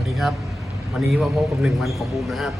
วัสดีครับ วันนี้มาพบกับหนึ่งวันของบูมนะครับ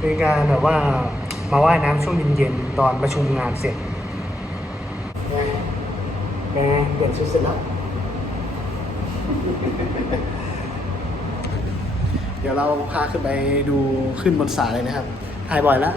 เป็นการแบบว่ามาว่ายน้ำช่วงเย็นๆตอนประชุมงานเสร็จไงเป็นไงเปลี่ยนชุดเสร็จแล้ว เดี๋ยวเราพาขึ้นไปดูขึ้นบนสาเลยนะครับถ่ายบ่อยแล้ว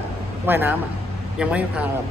ว่ายน้ำอะ ยังไม่พาแบบ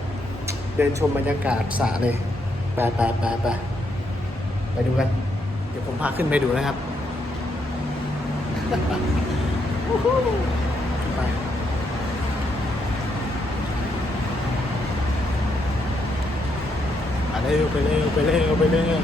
ดินชมบรรยากาศสระเลยไปไปไปไปไปดูกัน เดี๋ยวผมพาขึ้นไปดูนะครับไปไปเร็วไปเร็วไปเร็วไปเร็ว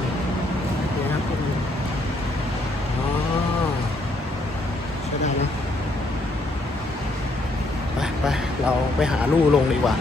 นี่ครับอ๋อใช่ได้ไหมไปไปเราไปหาลู่ลงดีกว่า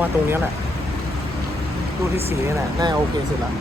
ว่าตรงนี้แหละรูปที่สี่นี่แหละ น่าโอเคสุดละ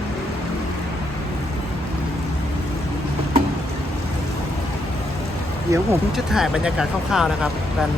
เดี๋ยวผมจะถ่ายบรรยากาศคร่าวๆนะครับกัน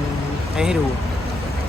ให้ดู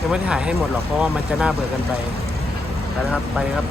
ยังไม่ถ่ายให้หมดหรอกเพราะว่ามันจะน่าเบื่อกันไปไปนะครับไปครับ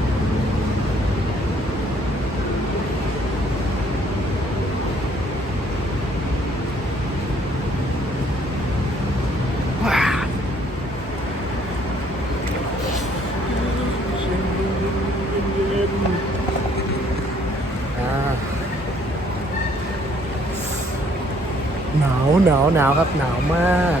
หนาวหนาวหนาวครับหนาวมาก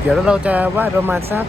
เดี๋ยวเราจะว่ายประมาณสัก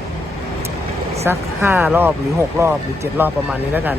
สักห้ารอบหรือหกรอบหรือเจ็ดรอบประมาณนี้แล้วกัน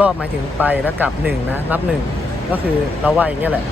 รอบหมายถึงไปแล้วกลับหนึ่งนะนับหนึ่งก็คือเราว่ายอย่างเงี้ยแหละ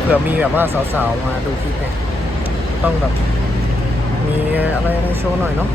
เผื่อมีแบบว่าสาวๆมาดูคลิปไงต้องแบบมีอะไรในโชว์หน่อยเนาะ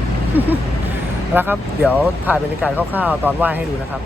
นะครับ เดี๋ยวถ่ายบรรยากาศคร่าวๆตอนไหว้ให้ดูนะครับ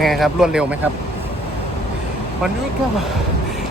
เป็นไงครับรวดเร็วไหมครับ วันนี้ก็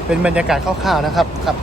เป็นบรรยากาศคร่าวๆนะครับครับ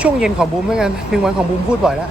ช่วงเย็นของบูมเหมือนกันหนึ่งวันของบูมพูดบ่อยแล้ว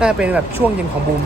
น่าเป็นแบบช่วงเย็นของบูม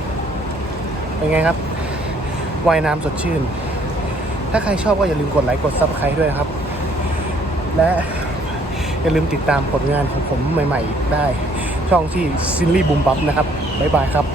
เป็นไงครับว่ายน้ำสดชื่น ถ้าใครชอบก็อย่าลืมกดไลค์กดซับสไครต์ด้วยนะครับ และอย่าลืมติดตามผลงานของผมใหม่ ๆ ได้ช่องที่ซินลี่บูมบัฟนะครับบ๊ายบายครับ